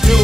do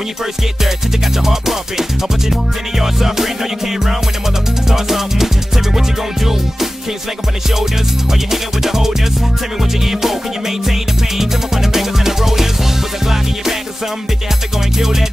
when you first get there? Till you got your heart pumping. A bunch of in the yard suffering. No, you can't run when the mother starts something. Tell me what you gonna do. Can you slang up on the shoulders? Or you hanging with the holders? Tell me what you're in for. Can you maintain the pain? Come up on the bangers and the rollers. With a Glock in your back or something? Did you have to go and kill that?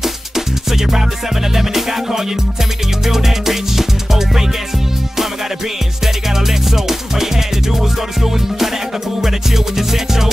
So you robbed the 7-Eleven and got called you. Tell me, do you feel that rich? Oh, fake ass. Mama got a Benz, daddy got a Lexo. All you had to do was go to school and try to act a fool, rather chill with your set yo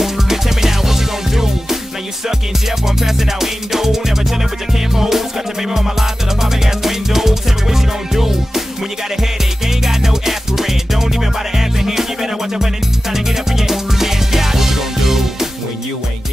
you stuck in jail I'm passing out endo. Never chillin' with your kinfolks. Got your baby on my line through the popping ass window. Tell me what you gon' do when you got a headache. Ain't got no aspirin. Don't even buy bother asking him. You better watch out for the trying to get up in your ass. Yeah, what you gon' do when you ain't